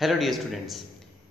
Hello dear students.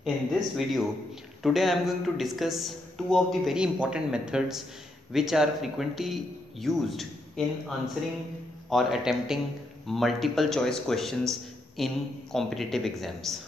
In this video, today I am going to discuss two of the very important methods which are frequently used in answering or attempting multiple choice questions in competitive exams.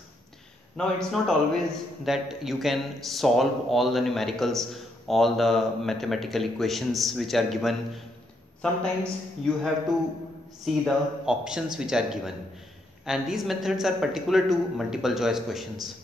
Now it's not always that you can solve all the numericals, all the mathematical equations which are given. Sometimes you have to see the options which are given and these methods are particular to multiple choice questions.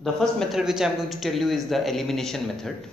The first method which I am going to tell you is the elimination method.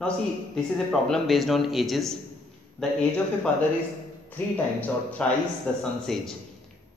Now see this is a problem based on ages. The age of a father is three times or thrice the son's age.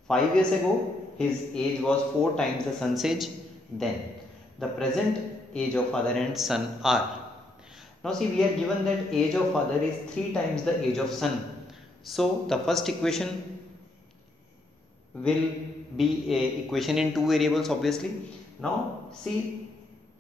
Five years ago his age was four times the son's age then. The present age of father and son are. Now see we are given that age of father is three times the age of son. So the first equation will be a equation in two variables obviously. Now see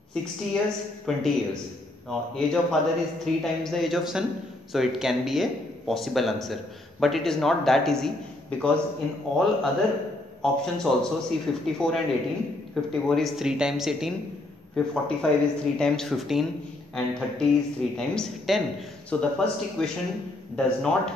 60 years 20 years. Now age of father is 3 times the age of son so it can be a possible answer. But it is not that easy because in all other options also see 54 and 18 54 is 3 times 18 45 is 3 times 15 and 30 is 3 times 10. So the first equation does not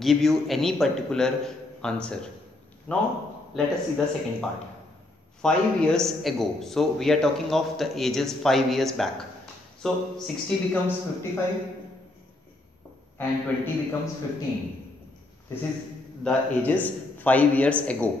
give you any particular answer. Now let us see the second part. 5 years ago. So we are talking of the ages 5 years back. So 60 becomes 55 and 20 becomes 15. This is the ages 5 years ago.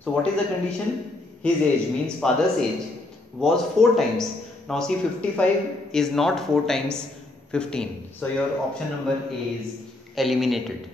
So what is the condition? His age means father's age was 4 times. Now see 55 is not 4 times 15. So your option number is eliminated.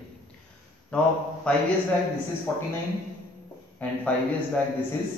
Now 5 years back this is 49 and 5 years back this is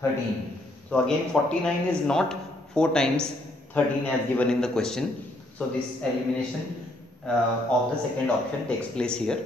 13. So again 49 is not 4 times 13 as given in the question. So this elimination uh, of the second option takes place here.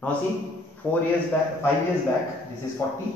Now see 4 years back 5 years back this is 40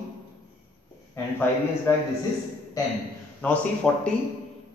and 5 years back this is 10. Now see 40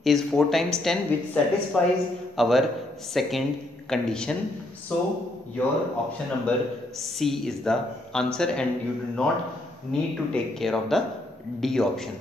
is 4 times 10 which satisfies our second condition. So your option number C is the answer and you do not need to take care of the D option.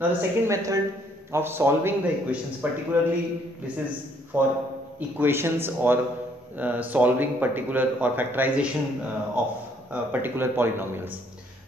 Now the second method of solving the equations particularly this is for equations or uh, solving particular or factorization uh, of uh, particular polynomials.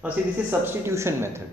Now see this is substitution method.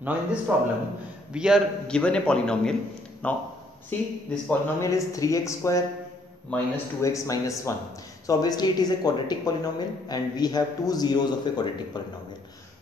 Now in this problem we are given a polynomial. Now see this polynomial is 3x square minus 2x minus 1. So obviously it is a quadratic polynomial and we have two zeros of a quadratic polynomial.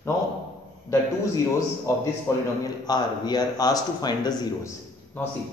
Now the two zeros of this polynomial are, we are asked to find the zeros. Now see,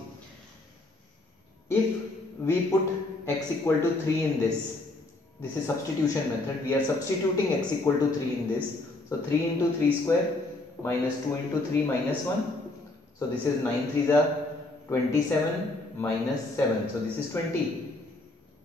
if we put x equal to 3 in this, this is substitution method, we are substituting x equal to 3 in this. So 3 into 3 square minus 2 into 3 minus 1. So this is 9 3 are 27 minus 7. So this is 20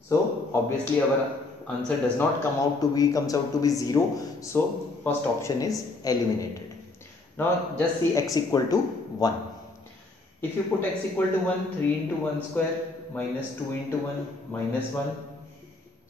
so obviously our answer does not come out to be comes out to be 0. So first option is eliminated. Now just see x equal to 1. If you put x equal to 1, 3 into 1 square minus 2 into 1 minus 1.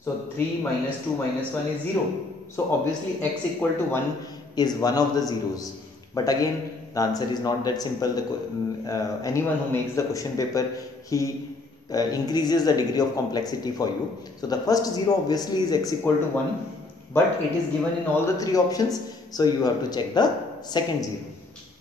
So 3 minus 2 minus 1 is 0. So obviously x equal to 1 is one of the zeros. But again the answer is not that simple. The, mm, uh, anyone who makes the question paper he uh, increases the degree of complexity for you. So the first 0 obviously is x equal to 1 but it is given in all the three options. So you have to check the second 0.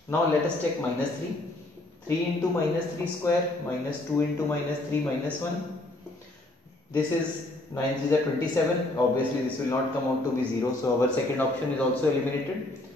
Now let us check minus 3. 3 into minus 3 square minus 2 into minus 3 minus 1. This is 9 is a 27. Obviously this will not come out to be 0. So our second option is also eliminated.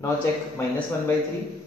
Now check minus 1 by 3.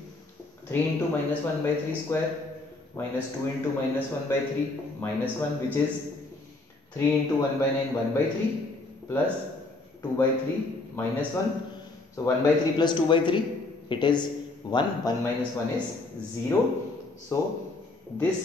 3 into minus 1 by 3 square minus 2 into minus 1 by 3 minus 1 which is 3 into 1 by 9 1 by 3 plus 2 by 3 minus 1 so 1 by 3 plus 2 by 3 it is 1 1 minus 1 is 0 so this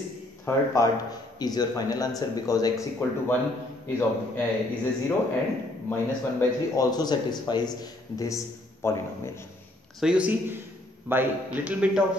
third part is your final answer because x equal to 1 is, uh, is a 0 and minus 1 by 3 also satisfies this polynomial. So you see by little bit of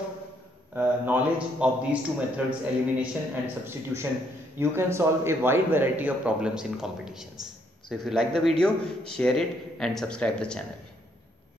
uh, knowledge of these two methods elimination and substitution you can solve a wide variety of problems in competitions. So if you like the video share it and subscribe the channel.